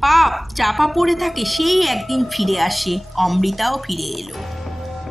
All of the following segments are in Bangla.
পাপ চাপা পড়ে থাকে, সেই একদিন ফিরে আসে। অমৃতাও ফিরে এলো।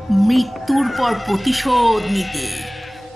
মৃত্যুর পর প্রতিশোধ নিতে।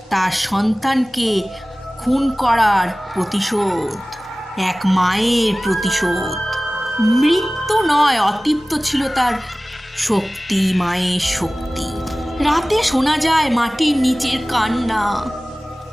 তার সন্তানকে খুন করার প্রতিশোধ। এক মায়ের প্রতিশোধ। মৃত্যু নয় অতৃপ্ত ছিল তার শক্তি, মায়ের শক্তি। রাতে শোনা যায় মাটির নিচের কান্না।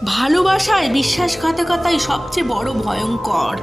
ভালোবাসায় বিশ্বাসঘাতকতাই সবচেয়ে বড় ভয়ঙ্কর।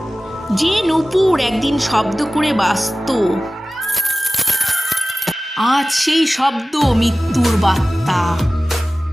যে নূপুর একদিন শব্দ করে বাঁচত। আজ সেই শব্দ মৃত্যুর বার্তা।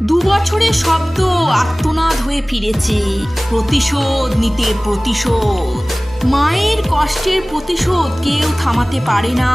দু বছরের শব্দ আত্মনাদ হয়ে ফিরেছে। প্রতিশোধ নিতে প্রতিশোধ। মায়ের কষ্টের প্রতিশোধ কেউ থামাতে পারে না।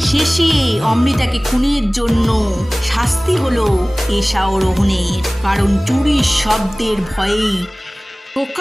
শেষে অমৃতাকে খুনের জন্য শাস্তি হলো এশা ও রোহনের কারণ চুরির শব্দের ভয়েই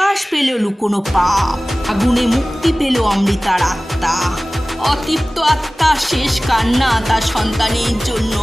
প্রকাশ পেল লুকোনো পাপ, আগুনে মুক্তি পেল অমৃতার আত্মা। অতৃপ্ত আত্মা, শেষ কান্না তার সন্তানের জন্য।